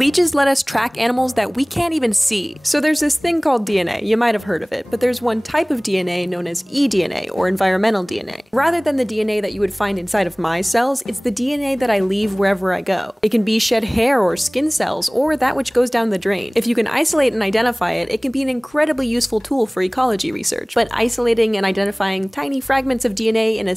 Leeches let us track animals that we can't even see. So there's this thing called DNA, you might have heard of it, but there's one type of DNA known as eDNA, or environmental DNA. Rather than the DNA that you would find inside of my cells, it's the DNA that I leave wherever I go. It can be shed hair or skin cells, or that which goes down the drain. If you can isolate and identify it, it can be an incredibly useful tool for ecology research. But isolating and identifying tiny fragments of DNA in a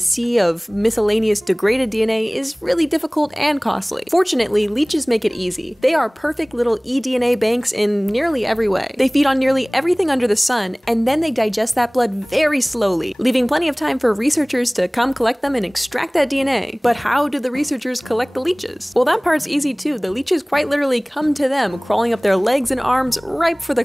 sea of miscellaneous degraded DNA is really difficult and costly. Fortunately, leeches make it easy. They are perfect little eDNA banks in nearly every way. They feed on nearly everything under the sun, and then they digest that blood very slowly, leaving plenty of time for researchers to come collect them and extract that DNA. But how do the researchers collect the leeches? Well, that part's easy too. The leeches quite literally come to them, crawling up their legs and arms, ripe for the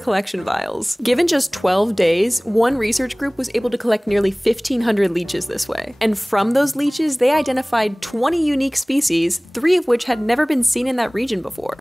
collection vials. Given just 12 days, one research group was able to collect nearly 1,500 leeches this way. And from those leeches, they identified 20 unique species, three of which had never been seen in that region before.